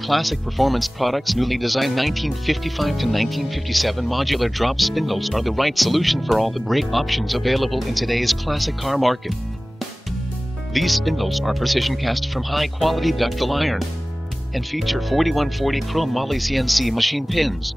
Classic Performance Products newly designed 1955 to 1957 modular drop spindles are the right solution for all the brake options available in today's classic car market. These spindles are precision cast from high-quality ductile iron and feature 4140 chrome moly CNC machine pins.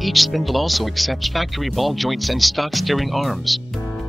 Each spindle also accepts factory ball joints and stock steering arms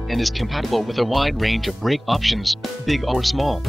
and is compatible with a wide range of brake options, big or small.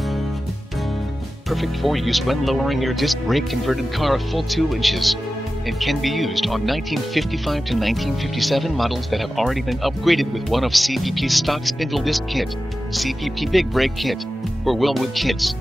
Perfect for use when lowering your disc brake converted car a full 2 inches and can be used on 1955 to 1957 models that have already been upgraded with one of CPP's stock spindle disc kit, CPP Big Brake Kit, or Wilwood kits.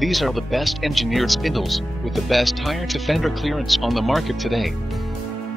These are the best engineered spindles, with the best tire to fender clearance on the market today.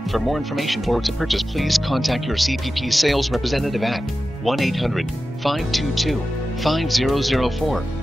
For more information or to purchase please contact your CPP sales representative at 1-800-522-5004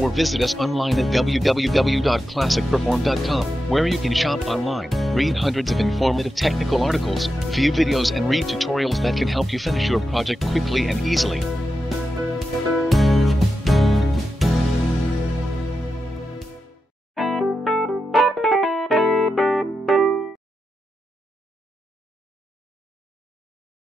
or visit us online at www.classicperform.com, where you can shop online, read hundreds of informative technical articles, view videos and read tutorials that can help you finish your project quickly and easily.